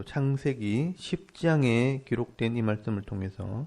오늘도 창세기 10장에 기록된 이 말씀을 통해서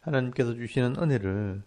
하나님께서 주시는 은혜를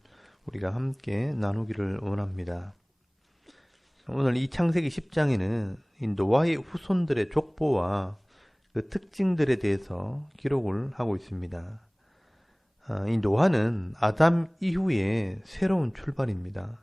우리가 함께 나누기를 원합니다. 오늘 이 창세기 10장에는 노아의 후손들의 족보와 그 특징들에 대해서 기록을 하고 있습니다. 아, 이 노아는 아담 이후에 새로운 출발입니다.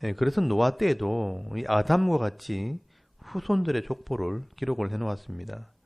네, 그래서 노아 때에도 이 아담과 같이 후손들의 족보를 기록을 해 놓았습니다.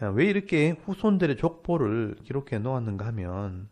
아, 왜 이렇게 후손들의 족보를 기록해 놓았는가 하면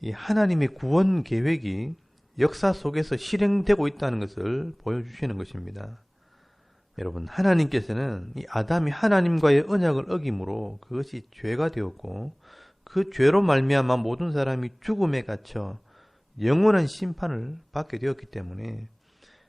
이 하나님의 구원 계획이 역사 속에서 실행되고 있다는 것을 보여주시는 것입니다. 여러분, 하나님께서는 이 아담이 하나님과의 언약을 어김으로 그것이 죄가 되었고 그 죄로 말미암아 모든 사람이 죽음에 갇혀 영원한 심판을 받게 되었기 때문에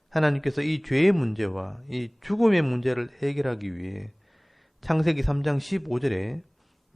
하나님께서 이 죄의 문제와 이 죽음의 문제를 해결하기 위해 창세기 3장 15절에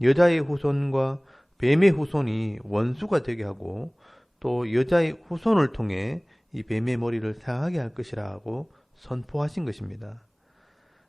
여자의 후손과 뱀의 후손이 원수가 되게 하고 또 여자의 후손을 통해 이 뱀의 머리를 상하게 할 것이라고 선포하신 것입니다.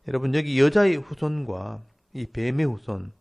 여러분 여기 여자의 후손과 이 뱀의 후손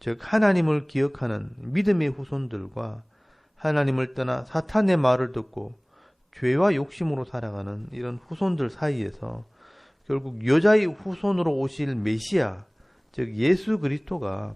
즉 하나님을 기억하는 믿음의 후손들과 하나님을 떠나 사탄의 말을 듣고 죄와 욕심으로 살아가는 이런 후손들 사이에서 결국 여자의 후손으로 오실 메시아, 즉 예수 그리스도가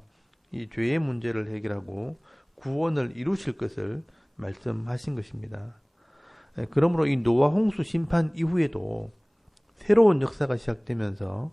이 죄의 문제를 해결하고 구원을 이루실 것을 말씀하신 것입니다. 예, 그러므로 이 노아 홍수 심판 이후에도 새로운 역사가 시작되면서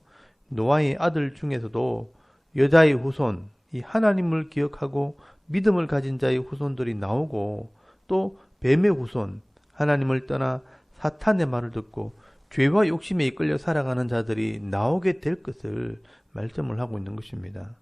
노아의 아들 중에서도 여자의 후손, 이 하나님을 기억하고 믿음을 가진 자의 후손들이 나오고 또 뱀의 후손, 하나님을 떠나 사탄의 말을 듣고 죄와 욕심에 이끌려 살아가는 자들이 나오게 될 것을 말씀을 하고 있는 것입니다.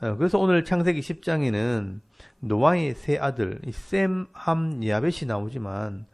어, 그래서 오늘 창세기 10장에는 노아의 세 아들 셈, 함, 야벳이 나오지만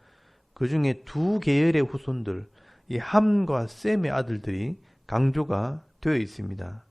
그 중에 두 계열의 후손들 이 함과 셈의 아들들이 강조가 되어 있습니다.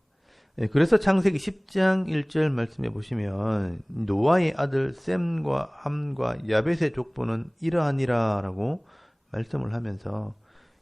예, 그래서 창세기 10장 1절 말씀해 보시면 노아의 아들 셈과 함과 야벳의 족보는 이러하니라라고 말씀을 하면서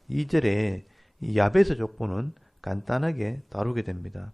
2절에 야벳의 족보는 간단하게 다루게 됩니다.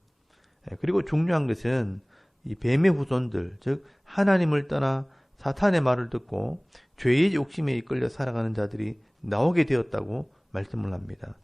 예, 그리고 중요한 것은 이 뱀의 후손들, 즉 하나님을 떠나 사탄의 말을 듣고 죄의 욕심에 이끌려 살아가는 자들이 나오게 되었다고 말씀을 합니다.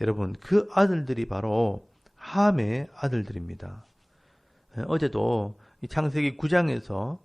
여러분, 그 아들들이 바로 함의 아들들입니다. 예, 어제도 이 창세기 9장에서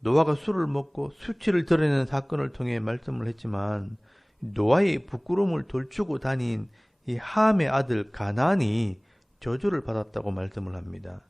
노아가 술을 먹고 수치를 드러내는 사건을 통해 말씀을 했지만 노아의 부끄러움을 돌추고 다닌 이 함의 아들 가난이 저주를 받았다고 말씀을 합니다.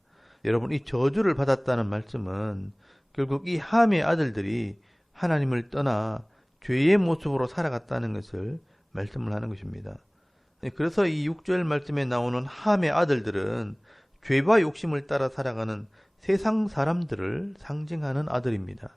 여러분 이 저주를 받았다는 말씀은 결국 이 함의 아들들이 하나님을 떠나 죄의 모습으로 살아갔다는 것을 말씀을 하는 것입니다. 네, 그래서 이 6절 말씀에 나오는 함의 아들들은 죄와 욕심을 따라 살아가는 세상 사람들을 상징하는 아들입니다.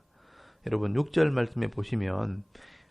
여러분 6절 말씀에 보시면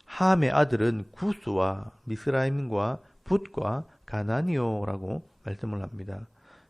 함의 아들은 구스와 미스라임과 붓과 가나니오라고 말씀을 합니다.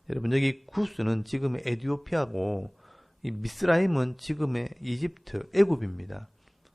여러분 여기 구스는 지금의 에디오피아고 이 미스라임은 지금의 이집트 애굽입니다.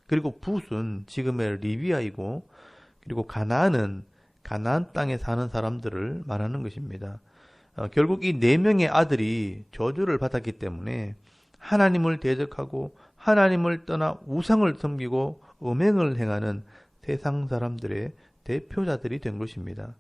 그리고 붓은 지금의 리비아이고 그리고 가나안은 가나안 땅에 사는 사람들을 말하는 것입니다. 어, 결국 이 네 명의 아들이 저주를 받았기 때문에 하나님을 대적하고 하나님을 떠나 우상을 섬기고 음행을 행하는 세상 사람들의 대표자들이 된 것입니다.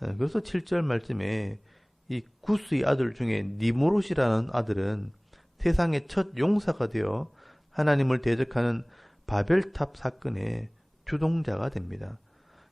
어, 그래서 7절 말씀에 이 구스의 아들 중에 니모롯이라는 아들은 세상의 첫 용사가 되어 하나님을 대적하는 바벨탑 사건의 주동자가 됩니다.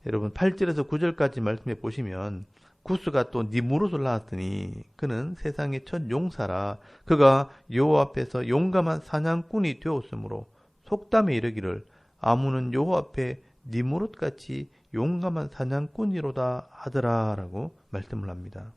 여러분 8절에서 9절까지 말씀해 보시면 구스가 또 니무롯을 낳았더니 그는 세상의 첫 용사라 그가 여호와 앞에서 용감한 사냥꾼이 되었으므로 속담에 이르기를 아무는 여호와 앞에 니무롯 같이 용감한 사냥꾼이로다 하더라라고 말씀을 합니다.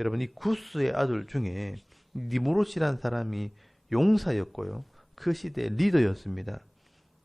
여러분 이 구스의 아들 중에 니무롯이란 사람이 용사였고요. 그 시대의 리더였습니다.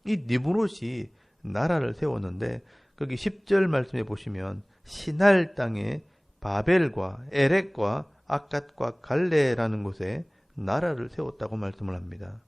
이 니무롯이 나라를 세웠는데 거기 10절 말씀에 보시면 신할 땅에 바벨과 에렉과 아갓과 갈레라는 곳에 나라를 세웠다고 말씀을 합니다.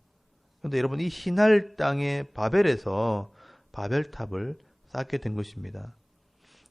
그런데 여러분 이 신할 땅의 바벨에서 바벨탑을 쌓게 된 것입니다.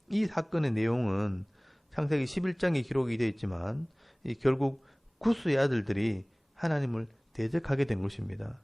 이 사건의 내용은 창세기 11장에 기록이 되어 있지만 결국 구스의 아들들이 하나님을 대적하게 된 것입니다.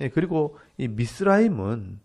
예, 그리고 이 미스라임은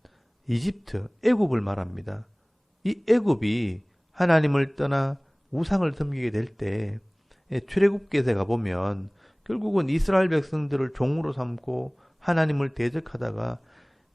이집트, 애굽을 말합니다. 이 애굽이 하나님을 떠나 우상을 섬기게 될때 예, 출애굽기에 가보면 결국은 이스라엘 백성들을 종으로 삼고 하나님을 대적하다가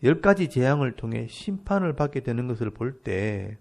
열 가지 재앙을 통해 심판을 받게 되는 것을 볼 때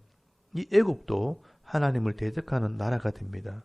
이 애굽도 하나님을 대적하는 나라가 됩니다.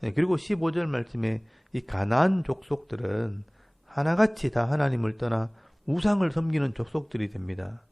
네, 그리고 15절 말씀에 이 가나안 족속들은 하나같이 다 하나님을 떠나 우상을 섬기는 족속들이 됩니다.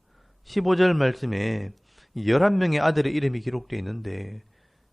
15절 말씀에 11명의 아들의 이름이 기록되어 있는데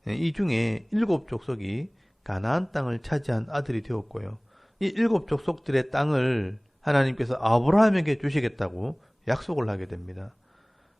네, 이 중에 일곱 족속이 가나안 땅을 차지한 아들이 되었고요. 이 일곱 족속들의 땅을 하나님께서 아브라함에게 주시겠다고 약속을 하게 됩니다.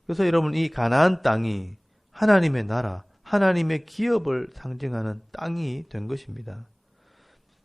그래서 여러분 이 가나안 땅이 하나님의 나라, 하나님의 기업을 상징하는 땅이 된 것입니다.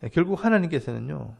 네, 결국 하나님께서는요,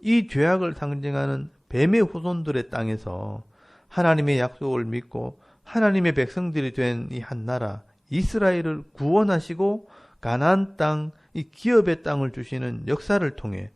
이 죄악을 상징하는 뱀의 후손들의 땅에서 하나님의 약속을 믿고 하나님의 백성들이 된 이 한 나라 이스라엘을 구원하시고 가나안 땅, 이 기업의 땅을 주시는 역사를 통해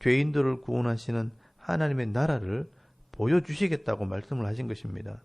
죄인들을 구원하시는 하나님의 나라를 보여주시겠다고 말씀을 하신 것입니다.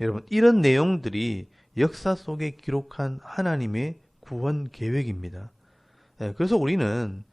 여러분, 이런 내용들이 역사 속에 기록한 하나님의 구원 계획입니다. 예, 그래서 우리는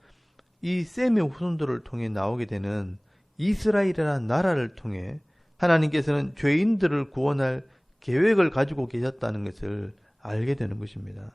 이 셈의 후손들을 통해 나오게 되는 이스라엘이라는 나라를 통해 하나님께서는 죄인들을 구원할 계획을 가지고 계셨다는 것을 알게 되는 것입니다.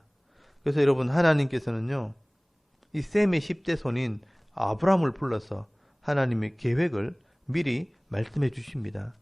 그래서 여러분 하나님께서는요. 이 셈의 10대 손인 아브라함을 불러서 하나님의 계획을 미리 말씀해 주십니다.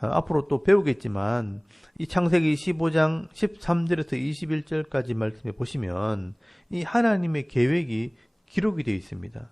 어, 앞으로 또 배우겠지만 이 창세기 15장 13절에서 21절까지 말씀해 보시면 이 하나님의 계획이 기록이 되어 있습니다.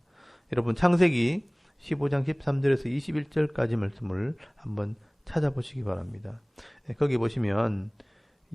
여러분 창세기 15장 13절에서 21절까지 말씀을 한번 찾아보시기 바랍니다. 네, 거기 보시면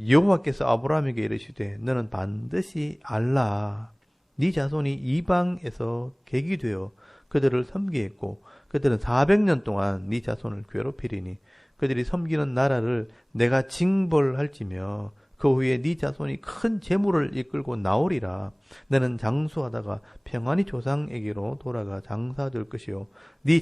여호와께서 아브라함에게 이르시되 너는 반드시 알라 네 자손이 이방에서 객이 되어 그들을 섬기했고 그들은 400년 동안 네 자손을 괴롭히리니 그들이 섬기는 나라를 내가 징벌할지며 그 후에 네 자손이 큰 재물을 이끌고 나오리라. 너는 장수하다가 평안히 조상에게로 돌아가 장사될 것이요. 네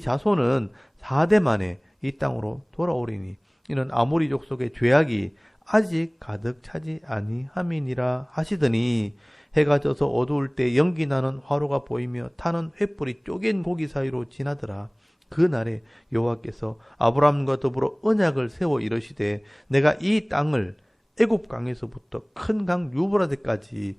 자손은 4대 만에 이 땅으로 돌아오리니 이는 아모리 족속의 죄악이 아직 가득 차지 아니함이니라 하시더니 해가 져서 어두울 때 연기 나는 화로가 보이며 타는 횃불이 쪼갠 고기 사이로 지나더라. 그 날에 여호와께서 아브라함과 더불어 언약을 세워 이르시되 내가 이 땅을 애굽 강에서부터 큰 강 유브라데까지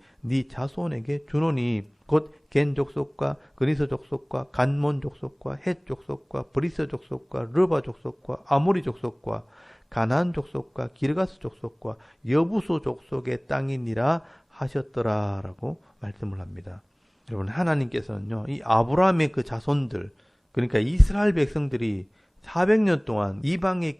네 자손에게 주노니 곧 겐 족속과 그리스 족속과 간몬 족속과 헷 족속과 브리스 족속과 르바 족속과 아모리 족속과 가나안 족속과 기르가스 족속과 여부수 족속의 땅이니라 하셨더라라고 말씀을 합니다. 여러분 하나님께서는요 이 아브라함의 그 자손들 그러니까 이스라엘 백성들이 400년 동안 이방에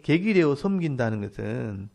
객이 되어 섬긴다는 것은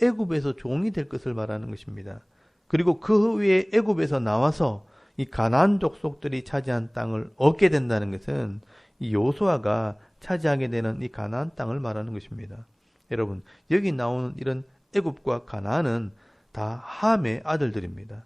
애굽에서 종이 될 것을 말하는 것입니다. 그리고 그 후에 애굽에서 나와서 이 가나안 족속들이 차지한 땅을 얻게 된다는 것은 이 요수아가 차지하게 되는 이 가나안 땅을 말하는 것입니다. 여러분 여기 나오는 이런 애굽과 가나안은 다 함의 아들들입니다.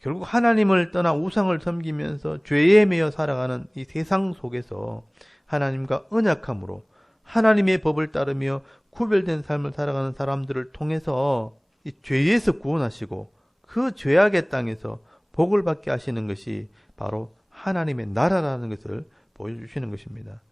결국 하나님을 떠나 우상을 섬기면서 죄에 매여 살아가는 이 세상 속에서 하나님과 언약함으로 하나님의 법을 따르며 구별된 삶을 살아가는 사람들을 통해서 이 죄에서 구원하시고 그 죄악의 땅에서 복을 받게 하시는 것이 바로 하나님의 나라라는 것을 보여주시는 것입니다.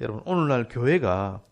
여러분 오늘날 교회가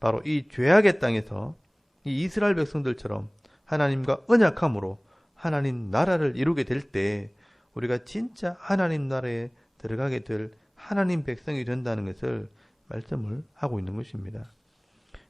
바로 이 죄악의 땅에서 이 이스라엘 백성들처럼 하나님과 언약함으로 하나님 나라를 이루게 될 때 우리가 진짜 하나님 나라에 들어가게 될 하나님 백성이 된다는 것을 말씀을 하고 있는 것입니다.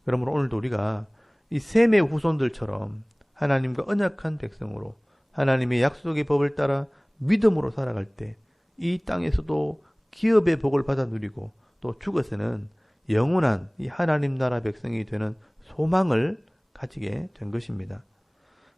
그러므로 오늘도 우리가 이 셈의 후손들처럼 하나님과 언약한 백성으로 하나님의 약속의 법을 따라 믿음으로 살아갈 때 이 땅에서도 기업의 복을 받아 누리고 또 죽어서는 영원한 이 하나님 나라 백성이 되는 소망을 가지게 된 것입니다.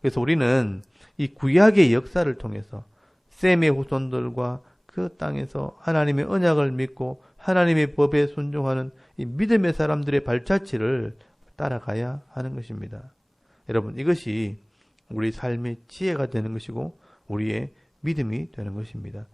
그래서 우리는 이 구약의 역사를 통해서 셈의 후손들과 그 땅에서 하나님의 언약을 믿고 하나님의 법에 순종하는 이 믿음의 사람들의 발자취를 따라가야 하는 것입니다. 여러분, 이것이 우리 삶의 지혜가 되는 것이고 우리의 믿음이 되는 것입니다.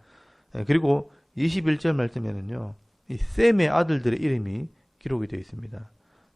예, 그리고 21절 말씀에는요. 이 셈의 아들들의 이름이 기록이 되어 있습니다.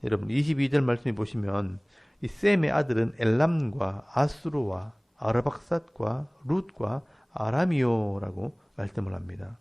여러분 22절 말씀에 보시면 이 셈의 아들은 엘람과 아수르와 아르박삿과 룻과 아라미오라고 말씀을 합니다.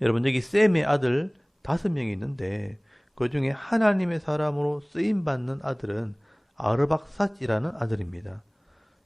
여러분 여기 셈의 아들 다섯 명이 있는데 그 중에 하나님의 사람으로 쓰임 받는 아들은 아르박삿이라는 아들입니다.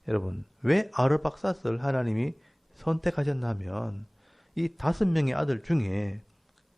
여러분 왜 아르박삿을 하나님이 선택하셨냐면 이 다섯 명의 아들 중에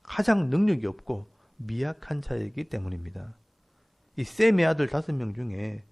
가장 능력이 없고 미약한 자이기 때문입니다. 이 셈의 아들 다섯 명 중에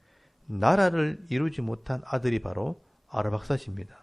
나라를 이루지 못한 아들이 바로 아르박삿입니다.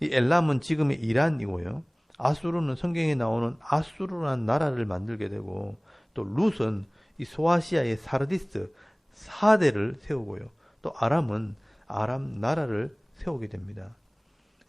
이 엘람은 지금의 이란이고요. 아수르는 성경에 나오는 아수르라는 나라를 만들게 되고 또 룻은 이 소아시아의 사르디스 사대를 세우고요. 또 아람은 아람 나라를 세우게 됩니다.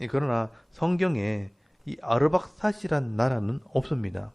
그러나 성경에 이 아르박삿이란 나라는 없습니다.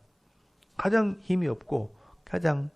가장 힘이 없고 가장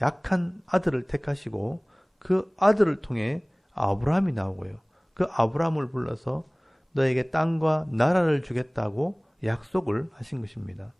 약한 아들을 택하시고 그 아들을 통해 아브라함이 나오고요. 그 아브라함을 불러서 너에게 땅과 나라를 주겠다고 약속을 하신 것입니다.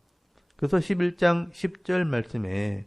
그래서 11장 10절 말씀에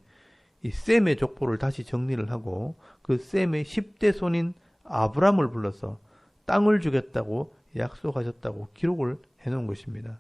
이 셈의 족보를 다시 정리를 하고 그 셈의 10대 손인 아브라함을 불러서 땅을 주겠다고 약속하셨다고 기록을 해놓은 것입니다.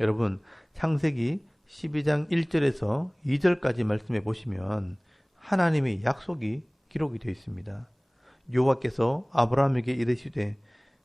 여러분 창세기 12장 1절에서 2절까지 말씀해 보시면 하나님의 약속이 기록이 되어 있습니다. 여호와께서 아브라함에게 이르시되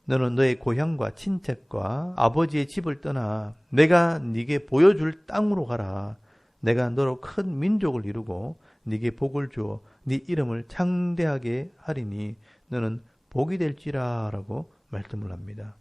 너는 너의 고향과 친척과 아버지의 집을 떠나 내가 네게 보여줄 땅으로 가라. 내가 너로 큰 민족을 이루고 네게 복을 주어 네 이름을 창대하게 하리니 너는 복이 될지라라고 말씀을 합니다.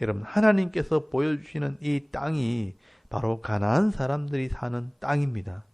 여러분 하나님께서 보여주시는 이 땅이 바로 가나안 사람들이 사는 땅입니다.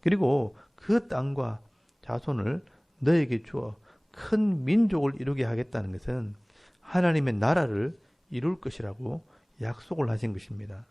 그리고 그 땅과 자손을 너에게 주어 큰 민족을 이루게 하겠다는 것은 하나님의 나라를 이룰 것이라고 약속을 하신 것입니다.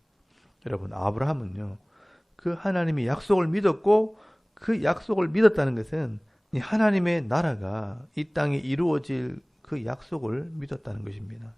여러분 아브라함은요. 그 하나님의 약속을 믿었고 그 약속을 믿었다는 것은 하나님의 나라가 이 땅에 이루어질 그 약속을 믿었다는 것입니다.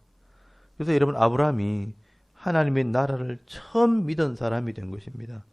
그래서 여러분 아브라함이 하나님의 나라를 처음 믿은 사람이 된 것입니다.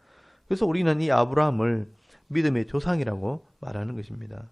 그래서 우리는 이 아브라함을 믿음의 조상이라고 말하는 것입니다.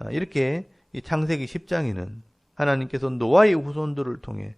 아, 이렇게 이 창세기 10장에는 하나님께서 노아의 후손들을 통해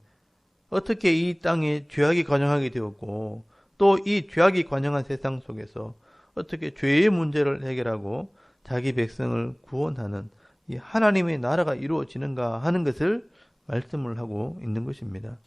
어떻게 이 땅에 죄악이 관영하게 되었고 또 이 죄악이 관영한 세상 속에서 어떻게 죄의 문제를 해결하고 자기 백성을 구원하는 이 하나님의 나라가 이루어지는가 하는 것을 말씀을 하고 있는 것입니다.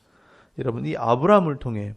여러분 이 아브라함을 통해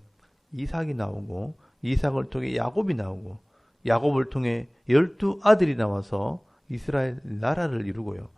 이삭이 나오고 이삭을 통해 야곱이 나오고 야곱을 통해 열두 아들이 나와서 이스라엘 나라를 이루고요.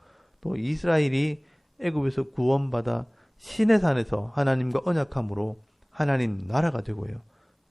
또 이스라엘이 애굽에서 구원받아 신의 산에서 하나님과 언약함으로 하나님 나라가 되고요.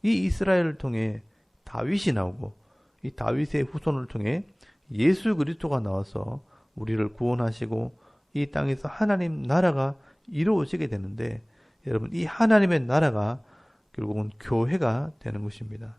이 이스라엘을 통해 다윗이 나오고 이 다윗의 후손을 통해 예수 그리스도가 나와서 우리를 구원하시고 이 땅에서 하나님 나라가 이루어지게 되는데 여러분 이 하나님의 나라가 결국은 교회가 되는 것입니다.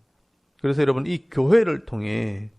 그래서 여러분 이 교회를 통해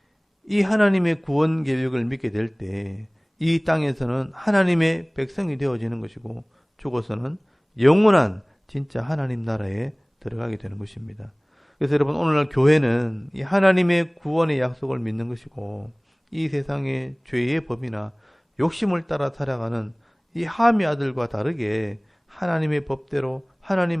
이 하나님의 구원 계획을 믿게 될 때 이 땅에서는 하나님의 백성이 되어지는 것이고 죽어서는 영원한 진짜 하나님 나라에 들어가게 되는 것입니다. 그래서 여러분 오늘날 교회는 이 하나님의 구원의 약속을 믿는 것이고 이 세상의 죄의 법이나 욕심을 따라 살아가는 이 하미 아들과 다르게 하나님의 법대로 하나님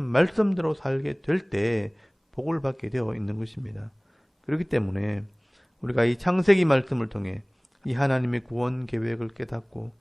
말씀대로 살게 될 때 복을 받게 되어 있는 것입니다. 그렇기 때문에 우리가 이 창세기 말씀을 통해 이 하나님의 구원 계획을 깨닫고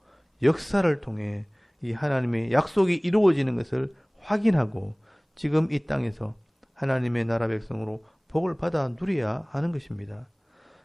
역사를 통해 이 하나님의 약속이 이루어지는 것을 확인하고 지금 이 땅에서 하나님의 나라 백성으로 복을 받아 누려야 하는 것입니다.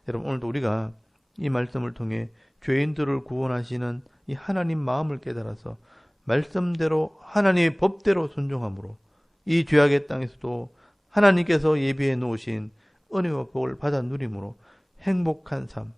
여러분 오늘도 우리가 이 말씀을 통해 죄인들을 구원하시는 이 하나님 마음을 깨달아서 말씀대로 하나님의 법대로 순종함으로 이 죄악의 땅에서도 하나님께서 예비해 놓으신 은혜와 복을 받아 누림으로 행복한 삶,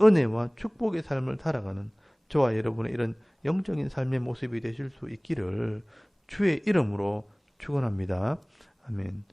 은혜와 축복의 삶을 살아가는 저와 여러분의 이런 영적인 삶의 모습이 되실 수 있기를 주의 이름으로 축원합니다. 아멘.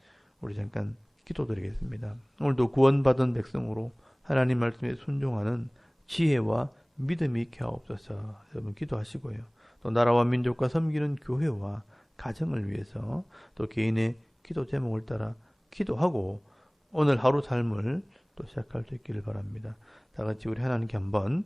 우리 잠깐 기도드리겠습니다. 오늘도 구원받은 백성으로 하나님 말씀에 순종하는 지혜와 믿음이 있게 하옵소서. 여러분 기도하시고요. 또 나라와 민족과 섬기는 교회와 가정을 위해서 또 개인의 기도 제목을 따라 기도하고 오늘 하루 삶을 또 시작할 수 있기를 바랍니다. 다 같이 우리 하나님께 한번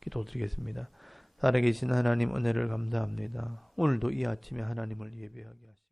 기도드리겠습니다. 살아계신 하나님 은혜를 감사합니다. 오늘도 이 아침에 하나님을 예배하게 하시옵소서.